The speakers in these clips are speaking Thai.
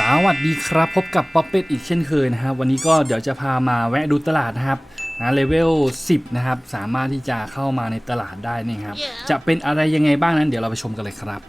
สวัสดีครับ พบกับป๊อปเป็ดอีกเช่นเคยนะครับ วันนี้ก็เดี๋ยวจะพามาแวะดูตลาดนะครับนะเลเวล 10 นะครับ สามารถที่จะเข้ามาในตลาดได้นี่ครับจะเป็นอะไรยังไงบ้างนั้น เดี๋ยวเราไปชมกันเลยครับ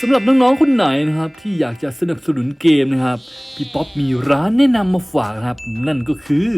สำหรับน้องๆคนไหนนะครับ ที่อยากจะสนับสนุนเกมนะครับ พี่ป๊อปมีร้านแนะนำมาฝากนะครับ นั่นก็คือ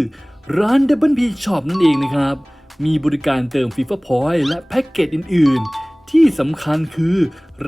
ร้าน Double P Shop นั่นเองนะครับ มีบริการเติม FIFA Point และแพ็กเกจอื่น ๆ ที่สำคัญคือ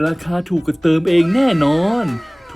ราคาถูกกว่าเติมเองแน่นอน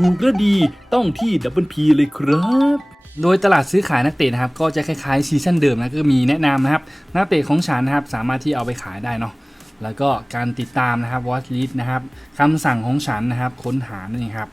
ถูกและดีต้องที่ Double P เลยครับโดยตลาดซื้อขายนักเตะนะครับก็จะคล้ายๆซีซั่นเดิมนะก็มีแนะนำนะครับนักเตะของฉันนะครับสามารถที่เอาไปขายได้เนาะแล้วก็การติดตามนะครับวอ t ลิสนะครับคำสั่งของฉันนะครับค้นหานั่นเองครับ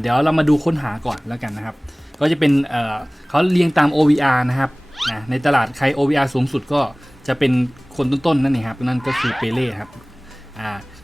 เดี๋ยวเรามาดูค้นหาก่อนแล้วกันนะครับ ก็จะเป็นเเขาเรียงตาม OVR นะครับนะในตลาดใคร OVR สูงสุดก็จะเป็นคนต้นๆนั่นเองครับนั่นก็คือเปเล่ครับ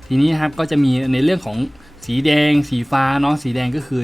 ทีนี้ครับก็จะมีในเรื่องของสีแดง สีฟ้าเนาะสีแดงก็คือ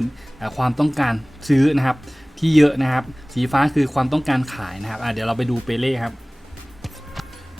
ความต้องการซื้อนะครับ ที่เยอะนะครับ สีฟ้าคือความต้องการขายนะครับเดี๋ยวเราไปดูเปเล่ครับ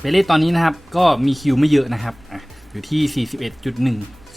เปเล่ตอนนี้นะครับก็มีคิวไม่เยอะนะครับออยู่ที่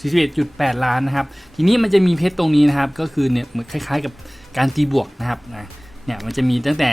41.1 41.8 ล้านนะครับ ทีนี้มันจะมีเพชรตรงนี้นะครับ ก็คือเนี่ยเหมือนคล้ายๆกับการตีบวกนะครับนะเนี่ยมันจะมีตั้งแต่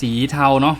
สีเทาเนาะ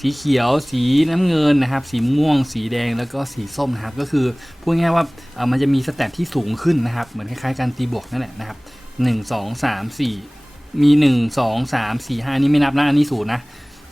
สีเขียว สีน้ำเงินนะครับ สีม่วง สีแดงแล้วก็สีส้มนะครับ ก็คือพูดง่ายๆว่ามันจะมีสแตทที่สูงขึ้นนะครับ เหมือนคล้ายๆการตีบวกนั่นแหละนะครับ1 2 3 4มี1 2 3 4 5นี่ไม่นับนะอันนี้ศูนย์นะ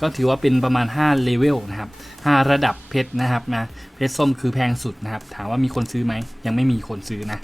ก็ถือว่าเป็นประมาณ5เลเวลนะครับ5ระดับเพชรนะครับนะเพชรส้มคือแพงสุดนะครับ ถามว่ามีคนซื้อไหมยังไม่มีคนซื้อนะ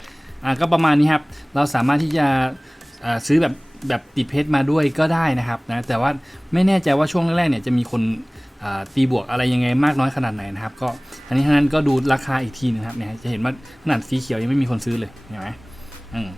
อะก็ประมาณนี้ครับ เราสามารถที่จะซื้อแบบแบบติดเพชรมาด้วยก็ได้นะครับนะแต่ว่าไม่แน่ใจว่าช่วงแรกๆเนี่ยจะมีคน ตีบวกอะไรยังไงมากน้อยขนาดไหนนะครับ ก็อันนี้ทั้งนั้นก็ดูราคาอีกทีนะครับเนี่ยจะเห็นว่าขนาดสีเขียวยังไม่มีคนซื้อเลยเห็นไหมอืม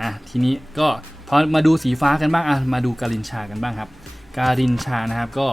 อะทีนี้ก็พอมาดูสีฟ้ากันบ้างอะมาดูการินชากันบ้างครับ การินชานะครับก็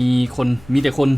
มีคนมีแต่คน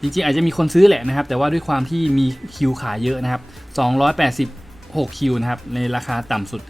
จริงๆอาจจะมีคนซื้อแหละนะครับ แต่ว่าด้วยความที่มีคิวขายเยอะนะครับ 286 คิวนะครับในราคาต่ำสุด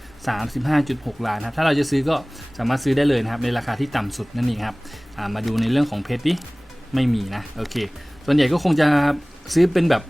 35.6 ล้านครับถ้าเราจะซื้อก็สามารถซื้อได้เลยนะครับในราคาที่ต่ำสุดนั่นเองครับมาดูในเรื่องของเพชรดิ ไม่มีนะโอเค ส่วนใหญ่ก็คงจะซื้อเป็นแบบ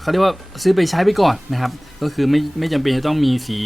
เขาเรียกว่าซื้อไปใช้ไปก่อนนะครับ ก็คือไม่ไม่จำเป็นจะต้องมีสี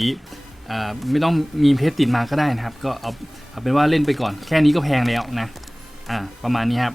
ไม่ต้องมีเพชรติดมาก็ได้นะครับ ก็เอาเอาเป็นว่าเล่นไปก่อน แค่นี้ก็แพงแล้วนะอ่าประมาณนี้ครับ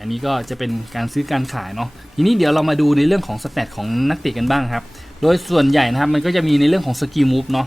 อันนี้ก็จะเป็นการซื้อการขายเนาะทีนี้เดี๋ยวเรามาดูในเรื่องของสแตทของนักเตะกันบ้างครับ โดยส่วนใหญ่นะครับมันก็จะมีในเรื่องของสกิลมูฟเนาะ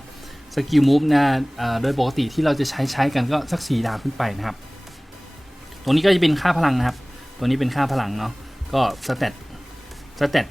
สกิลมูฟนะโดยปกติที่เราจะใช้ใช้กันก็สัก 4 ดาวขึ้นไปนะครับ รงนี้ก็จะเป็นค่าพลังนะครับ ตัวนี้เป็นค่าพลังเนาะ ก็สแตทสแตท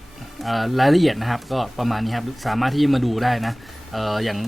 อ่ารายละเอียดนะครับ ก็ประมาณนี้ครับ สามารถที่จะมาดูได้นะอออย่าง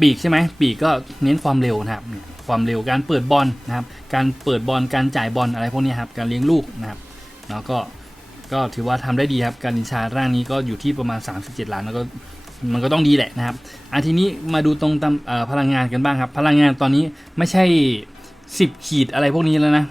ปีกใช่ไหม ปีกก็เน้นความเร็วนะครับ ความเร็ว การเปิดบอลนะครับ การเปิดบอล การจ่ายบอลอะไรพวกนี้ครับ การเลี้ยงลูกนะครับเนาะก็ก็ถือว่าทำได้ดีครับ การดินชาร่างนี้ก็อยู่ที่ประมาณ 37 ล้านแล้วก็มันก็ต้องดีแหละนะครับอันทีนี้มาดูตรงตำเอ่อพลังงานกันบ้างครับ พลังงานตอนนี้ไม่ใช่ 10 ขีดอะไรพวกนี้แล้วนะ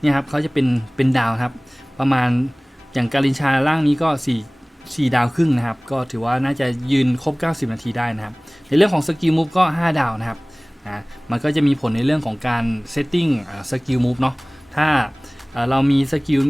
เนี่ยครับเขาจะเป็นเป็นดาวครับ ประมาณอย่างการินชาร่างนี้ก็4 4ดาวครึ่งนะครับ ก็ถือว่าน่าจะยืนครบ 90 นาทีได้นะครับ ในเรื่องของสกิลมูฟก็ 5 ดาวนะครับนะมันก็จะมีผลในเรื่องของการเซตติ้งสกิลมูฟเนาะถ้าเรามีสกิล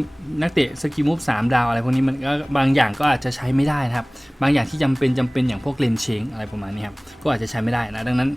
นักเตะสกิลมูฟสามดาวอะไรพวกนี้มันก็บางอย่างก็อาจจะใช้ไม่ได้นะครับ บางอย่างที่จำเป็นจำเป็นอย่างพวกเลนเชงอะไรประมาณนี้ครับก็อาจจะใช้ไม่ได้นะดังนั้น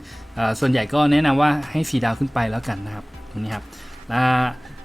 ส่วนใหญ่ก็แนะนำว่าให้สีดาวขึ้นไปแล้วกันนะครับตรงนี้ครับ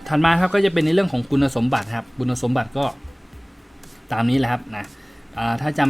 ถัดมาครับก็จะเป็นในเรื่องของคุณสมบัติครับ คุณสมบัติก็ตามนี้แหละครับนะถ้าจ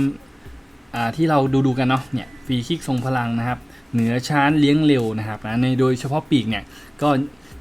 ำที่เราดูดูกันเนาะเนี่ยฟรีคิกทรงพลังนะครับ เหนือชานเลี้ยงเร็วนะครับนะในโดยเฉพาะปีกเนี่ยก็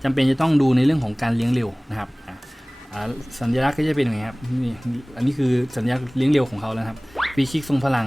จำเป็นจะต้องดูในเรื่องของการเลี้ยงเร็วนะครับสัญลักษณ์ก็จะเป็นอย่างไงครับนี่อันนี้คือสัญลักษณ์เลี้ยงเร็วของเขาแล้วครับฟรีคิกทรงพลัง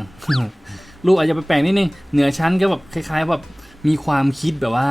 ลูกอาจจะไปแปลกนิดนึงเหนือชั้นก็แบบคล้ายๆแบบมีความคิดแบบว่า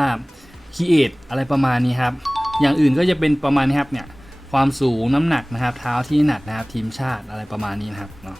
คีเอทอะไรประมาณนี้ครับ อย่างอื่นก็จะเป็นประมาณนี้ครับเนี่ยความสูงน้ำหนักนะครับ เท้าที่หนักนะครับทีมชาติอะไรประมาณนี้นะครับเนาะ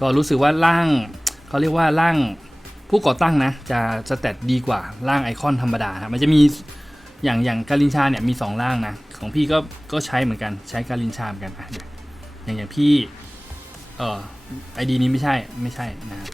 ก็รู้สึกว่าร่างเขาเรียกว่าร่างผู้ก่อตั้งนะจะสเตตดีกว่าร่างไอคอนธรรมดาครับมันจะมีอย่างอย่างการินชาเนี่ยมี 2 ร่างนะของพี่ก็ก็ใช้เหมือนกันใช้การินชาเหมือนกันอะเดี๋ยวอย่างอย่างพี่เออไอดีนี้ไม่ใช่ไม่ใช่นะครับ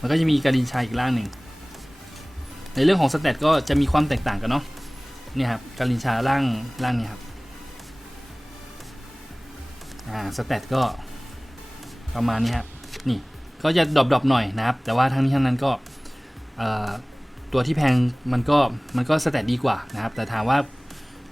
มันก็จะมีการินชาอีกร่างหนึ่งในเรื่องของสเตตก็จะมีความแตกต่างกันเนาะ เนี่ยครับการินชาร่างร่างนี้ครับอ่าสเตตก็ประมาณนี้ครับนี่ก็จะดรอปๆหน่อยนะครับ แต่ว่าทั้งนี้ทั้งนั้นก็เอ่อตัวที่แพงมันก็มันก็สแตทดีกว่านะครับ แต่ถามว่า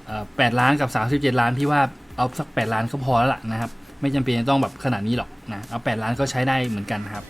เอ่อ8ล้านกับ 37 ล้านพี่ว่าเอาสัก 8 ล้านก็พอแล้วล่ะนะครับ ไม่จำเป็นต้องแบบขนาดนี้หรอกนะเอา 8 ล้านก็ใช้ได้เหมือนกันครับ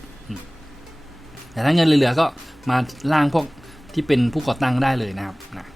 แต่ถ้าเงินเหลือๆก็มาล่างพวกที่เป็นผู้ก่อตั้งได้เลยนะครับนะ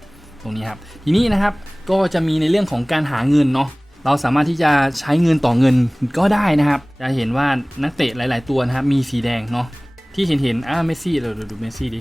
ตรงนี้ครับทีนี้นะครับก็จะมีในเรื่องของการหาเงินเนาะเราสามารถที่จะใช้เงินต่อเงินก็ได้นะครับ จะเห็นว่านักเตะหลาย ๆ ตัวนะครับมีสีแดงเนาะที่เห็นเห็นอ่าเมสซี่เราดูเมสซี่ดิ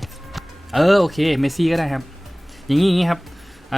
เออโอเคเมสซี่ก็ได้ครับ อย่างนี้อย่างนี้ครับ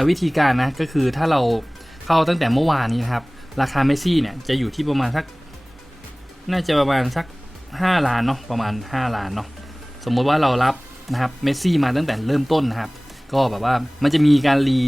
วิธีการนะก็คือถ้าเราเข้าตั้งแต่เมื่อวานนี้นะครับ ราคาเมสซี่เนี่ยจะอยู่ที่ประมาณสัก น่าจะประมาณสัก 5 ล้านเนาะประมาณ 5 ล้านเนาะสมมุติว่าเรารับนะครับเมสซี่มาตั้งแต่เริ่มต้นนะครับ ก็แบบว่ามันจะมีการรี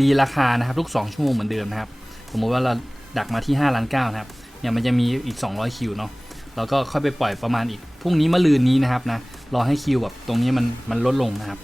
รีราคานะครับทุก 2 ชั่วโมงเหมือนเดิมนะครับ สมมุติว่าเราดักมาที่5ล้าน9นะครับเนี่ยมันจะมีอีก 200 คิวเนาะเราก็ค่อยไปปล่อยประมาณอีกพรุ่งนี้มะรืนนี้นะครับนะรอให้คิวแบบตรงนี้มันมันลดลงนะครับ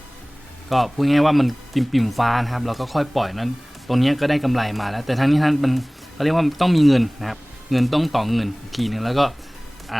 ก็พูดง่ายว่ามันปิ่มปิ่มฟ้านะครับเราก็ค่อยปล่อยนั้น ตรงนี้ก็ได้กำไรมาแล้ว แต่ทั้งนี้ท่านมันเขาเรียกว่าต้องมีเงินนะครับ เงินต้องต่อเงินอีกทีหนึงแล้วก็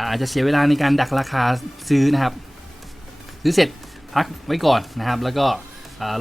อาจจะเสียเวลาในการดักราคาซื้อนะครับ ซื้อเสร็จพักไว้ก่อนนะครับ แล้วก็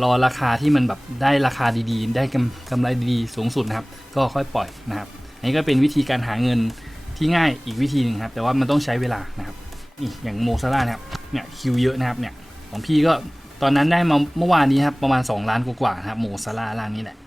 รอราคาที่มันแบบได้ราคาดีๆ ได้กำกำไรดีสูงสุดนะครับ ก็ค่อยปล่อยนะครับ อันนี้ก็เป็นวิธีการหาเงินที่ง่ายอีกวิธีหนึ่งครับ แต่ว่ามันต้องใช้เวลานะครับนี่อย่างโมซาร่านะครับเนี่ยคิวเยอะนะครับเนี่ยของพี่ก็ตอนนั้นได้มาเมื่อวานนี้ครับประมาณ 2 ล้านกว่าๆครับโมซาร่าล่างนี้แหละ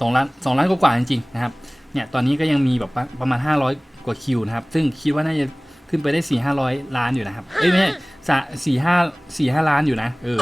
สองล้านสองล้านกว่าจริงๆนะครับเนี่ยตอนนี้ก็ยังมีแบบประมาณ 500 กว่าคิวนะครับ ซึ่งคิดว่าน่าจะขึ้นไปได้4 5 0 0ล้านอยู่นะครับเอ้ยไม่ใช่สี่ห้าสี่ห้าล้านอยู่นะเออ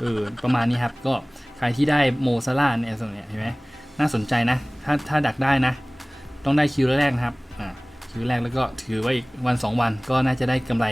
เออประมาณนี้ครับ ก็ใครที่ได้โมซาร่าเนี่ยส่วนเนี่ยเห็นไหมน่าสนใจนะ ถ้าถ้าดักได้นะ ต้องได้คิวแรกนะครับอ่าคิวแรกแล้วก็ถือไว้อีกวัน 2 วันก็น่าจะได้กำไร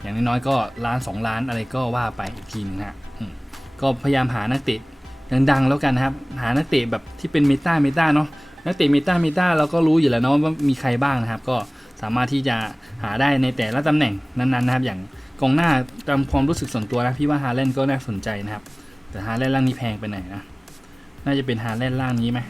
อย่างน้อยๆก็ล้าน2ล้านอะไรก็ว่าไปอีกทีนึงนะฮะก็พยายามหานักเตะดังๆแล้วกันนะครับ หานักเตะแบบที่เป็นเมตาเมตาเนาะนักเตะเมตาเมตาเราก็รู้อยู่แล้วเนาะว่ามีใครบ้างนะครับ ก็สามารถที่จะหาได้ในแต่ละตำแหน่งนั้นๆนะครับ อย่าง กองหน้าตามความรู้สึกส่วนตัวนะพี่ว่าฮาแลนด์ก็น่าสนใจนะครับ แต่ฮาแลนด์ล่างนี้แพงไปไหนอยนะ น่าจะเป็นฮาแลนด์ล่างนี้ไหม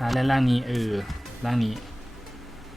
ฮาแลนด์ล่างนี้เออล่างนี้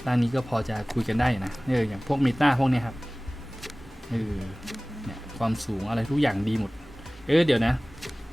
ด้านนี้ก็พอจะคุยกันได้นะเอออย่างพวกเมตาพวกเนี้ยครับเออเนี่ยความสูงอะไรทุกอย่างดีหมด เออเดี๋ยวนะ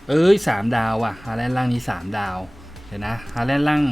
เอ้ยสามดาวว่ะฮาแลนด์ล่างนี้สามดาวเดี๋ยวนะฮาแลนด์ล่าง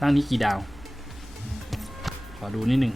ล่างนี้กี่ดาว ขอดูนิดหนึ่ง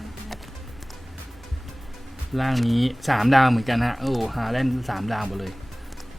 ล่างนี้สามดาวเหมือนกันฮะโอ้ฮาแลนด์สามดาวหมดเลย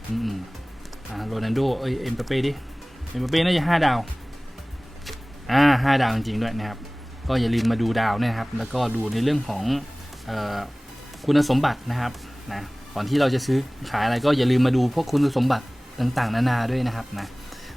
อืมอ่าโรนัลโดเอ้ยเอ็มเปเป้ดิเอ็มเปเป้น่าจะห้าดาว อ่าห้าดาวจริงๆด้วยนะครับ ก็อย่าลืมมาดูดาวนะครับ แล้วก็ดูในเรื่องของออคุณสมบัตินะครับนะก่อนที่เราจะซื้อขายอะไรก็อย่าลืมมาดูพวกคุณสมบัติต่างๆ นานาด้วยนะครับนะ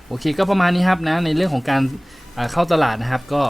โอเคก็ประมาณนี้ครับนะในเรื่องของการเข้าตลาดนะครับ ก็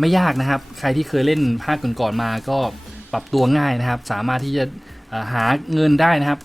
ไม่ยากนะครับ ใครที่เคยเล่นภาคก่อนๆมาก็ ปรับตัวง่ายนะครับ สามารถที่จะหาเงินได้นะครับ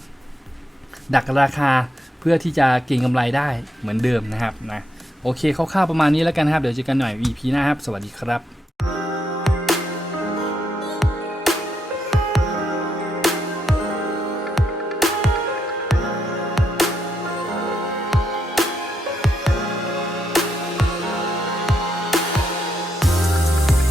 ดักราคาเพื่อที่จะเก็งกำไรได้เหมือนเดิมนะครับนะโอเคคร่าวๆประมาณนี้แล้วกันนะครับ เดี๋ยวเจอกันหน่อย EP หน้าครับ สวัสดีครับ